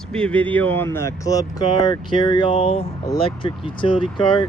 This will be a video on the club car carry-all electric utility cart.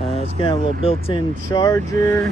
Uh, it's gonna have a little built-in charger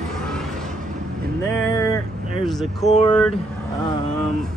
in there. There's the cord. Um,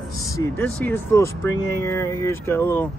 let's see, this see this little spring hanger right here's got a little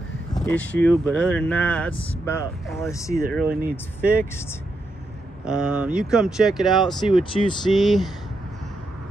issue, but other than that, that's about all I see that really needs fixed. Um, you come check it out, see what you see.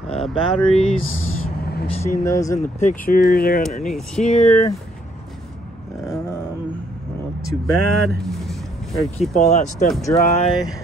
Uh, batteries, we've seen those in the pictures. They're underneath here. Um, not too bad. Try to keep all that stuff dry.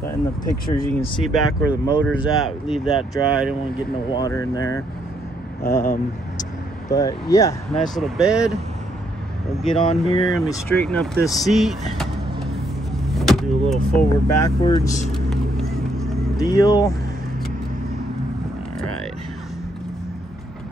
So in the pictures, you can see back where the motor's at. We leave that dry. I don't want to get no water in there. Um, but yeah, nice little bed. We'll get on here. Let me straighten up this seat. We'll do a little forward backwards deal. All right.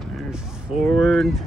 There's forward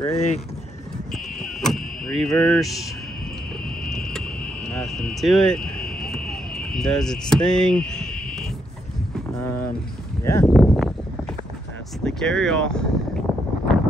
brake, reverse, nothing to it. does its thing. Um, yeah, that's the carryall.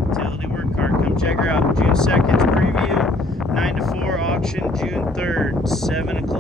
Utility work car. Come check her out. June 2nd preview, 9 to 4 auction, June 3rd, 7 o'clock.